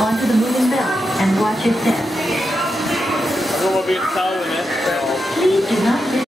onto the moving belt and watch your step. I don't want to be in the. Please do not